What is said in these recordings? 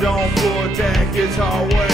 Don't deck is our way.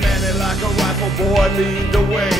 Manning like a rifle boy, lead the way.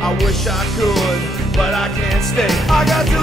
I wish I could, but I can't stay. I got to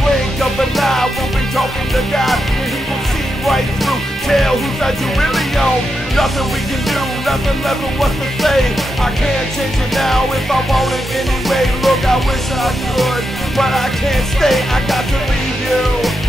blink of an eye. We'll be talking to God, and He will see right through. Tell who side you really on. Nothing we can do, nothing left for what to say. I can't change it now if I want it anyway. Look, I wish I could, but I can't stay. I got to leave you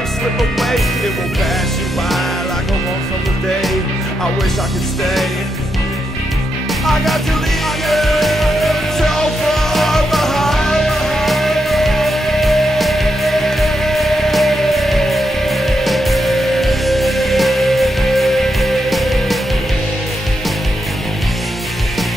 life slip away. It will pass you by like a once summer day. I wish I could stay. I got to leave you so far behind.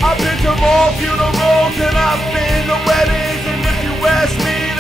I've been to more funerals and I've been to weddings, and if you ask me,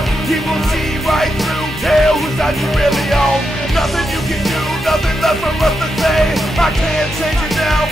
God. He will see right through, tell whose side you really on. Nothing you can do, nothing left for us to say. I can't change it now